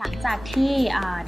หลังจากที่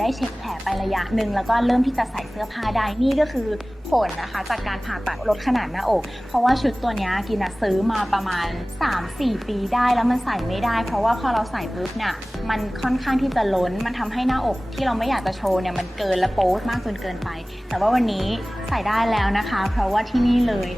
ได้เช็คแผลไประยะหนึ่งแล้วก็เริ่มที่จะใส่เสื้อผ้าได้นี่ก็คือผลนะคะจากการผ่าตัดลดขนาดหน้าอก เพราะว่าชุดตัวนี้กินะซื้อมาประมาณ 3-4 ปีได้แล้วมันใส่ไม่ได้ เพราะว่าพอเราใส่ปุ๊บเนี่ยมันค่อนข้างที่จะล้น มันทำให้หน้าอกที่เราไม่อยากจะโชว์เนี่ยมันเกินและโป๊มากจนเกินไป แต่ว่าวันนี้ใส่ได้แล้วนะคะ เพราะว่าที่นี่เลย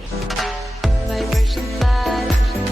Vibration fly,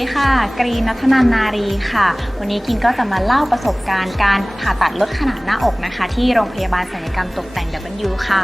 ดีค่ะ กรีนนัทนันนารีค่ะ วันนี้กินก็จะมาเล่าประสบการณ์การผ่าตัดลดขนาดหน้าอกนะคะ ที่โรงพยาบาลศัลยกรรมตกแต่ง W ค่ะ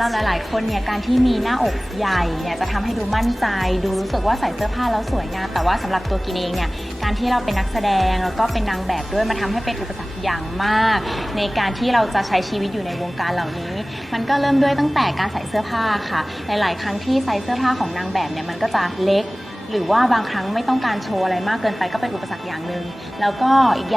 desire. สำหรับหลาย ๆ คนเนี่ยการที่มีหน้าอกใหญ่เนี่ยจะทำให้ดูมั่นใจ ดูรู้สึกว่าใส่เสื้อผ้าแล้วสวยงามแต่ว่าสำหรับตัวกินเองเนี่ยการที่เราเป็นนักแสดงแล้วก็เป็นนางแบบด้วยมันทำให้เป็นอุปสรรคอย่างมาก ในการที่เราจะใช้ชีวิตอยู่ในวงการเหล่านี้ มันก็เริ่มด้วยตั้งแต่การใส่เสื้อผ้าค่ะ หลาย ๆ ครั้งที่ใส่เสื้อผ้าของนางแบบเนี่ยมันก็จะเล็กหรือว่าบางครั้งไม่ต้องการโชว์อะไรมากเกินไปก็เป็นอุปสรรคอย่างหนึ่งแล้วก็อีกอ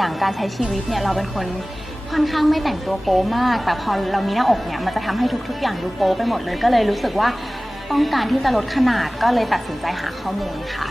ย่างการใช้ชีวิตเนี่ยเราเป็นคน ค่อนข้างไม่แต่งตัวโป๊มาก แต่พอเรามีหน้าอกเนี่ยมันจะทำให้ทุก ๆ อย่างดูโป๊ไปหมดเลย ก็เลยรู้สึกว่าต้องการที่จะลดขนาดก็เลยตัดสินใจหาข้อมูลค่ะ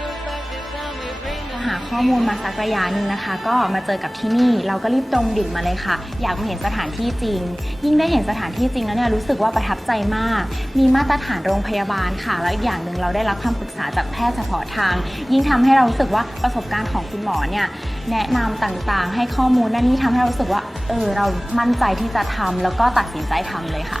หาข้อมูลมาสักระยะหนึ่งนะคะ ก็มาเจอกับที่นี่เราก็รีบตรงดิ่งมาเลยค่ะ อยากมาเห็นสถานที่จริง ยิ่งได้เห็นสถานที่จริงแล้วเนี่ยรู้สึกว่าประทับใจมาก มีมาตรฐานโรงพยาบาลค่ะ แล้วอีกอย่างหนึ่งเราได้รับคำปรึกษาจากแพทย์เฉพาะทาง ยิ่งทำให้เรารู้สึกว่าประสบการณ์ของคุณหมอเนี่ยแนะนำต่างๆ ให้ข้อมูลนั่นนี่ทำให้เรารู้สึกว่าเออเรามั่นใจที่จะทำแล้วก็ตัดสินใจทำเลยค่ะ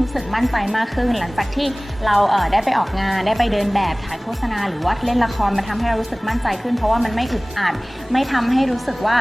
รู้สึกมั่นใจมากขึ้น หลังจากที่เราเได้ไปออกงาน ได้ไปเดินแบบถ่ายโฆษณา หรือว่าเล่นละครมันทำให้เรารู้สึกมั่นใจขึ้น เพราะว่ามันไม่อึดอัดไม่ทำให้รู้สึกว่า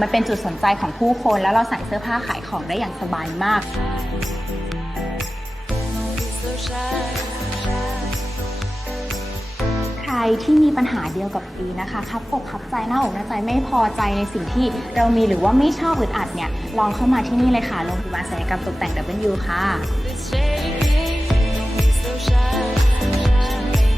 มันเป็นจุดสนใจของผู้คน แล้วเราใส่เสื้อผ้าขายของได้อย่างสบายมาก so shy. ใครที่มีปัญหาเดียวกับปีนะคะคับอกขับใจหน้าอกหน้าใจไม่พอใจในสิ่งที่เรามีหรือว่าไม่ชอบอึดอัดเนี่ยลองเข้ามาที่นี่เลยค่ะโรงพยาบาลศัลยกรรมตกแต่ง W ค่ะ